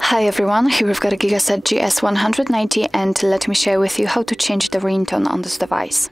Hi everyone, here we've got a Gigaset GS190 and let me share with you how to change the ringtone on this device.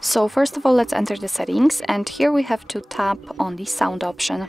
So first of all let's enter the settings and here we have to tap on the sound option.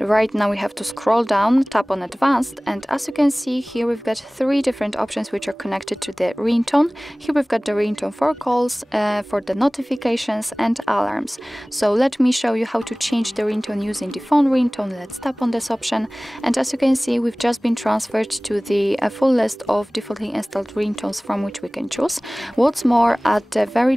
Right now we have to scroll down, tap on advanced and as you can see here we've got three different options which are connected to the ringtone. Here we've got the ringtone for calls, uh, for the notifications and alarms. So let me show you how to change the ringtone using the phone ringtone. Let's tap on this option and as you can see we've just been transferred to the uh, full list of defaultly installed ringtones from which we can choose. What's more at the very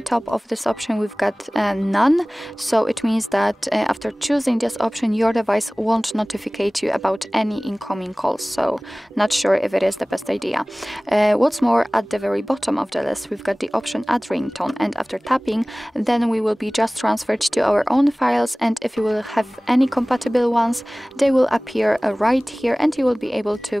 top of this option we've got uh, none so it means that uh, after choosing this option your device will won't notify you about any incoming calls, so not sure if it is the best idea. Uh, what's more, at the very bottom of the list, we've got the option add ringtone, and after tapping, then we will be just transferred to our own files, and if you will have any compatible ones, they will appear uh, right here, and you will be able to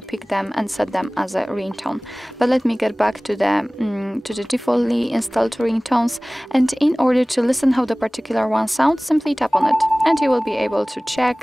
pick them and set them as a ringtone. But let me get back to the um, to the defaultly installed ringtones, and in order to listen how the particular one sounds, simply tap on it, and you will be able to check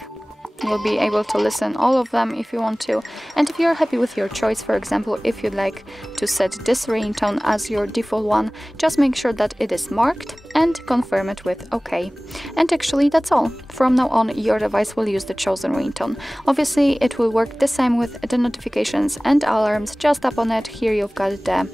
You'll be able to listen all of them if you want to. And if you're happy with your choice, for example, if you'd like to set this ringtone as your default one, just make sure that it is marked and confirm it with OK. And actually that's all. From now on, your device will use the chosen ringtone. Obviously, it will work the same with the notifications and alarms. Just tap on it. Here you've got the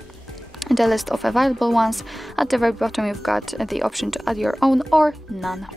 the list of available ones. At the very bottom you've got the option to add your own or none.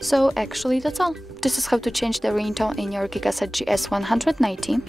So actually that's all. This is how to change the ringtone in your Gigaset GS190.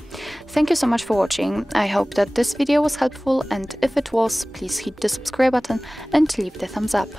Thank you so much for watching. I hope that this video was helpful and if it was, please hit the subscribe button and leave the thumbs up.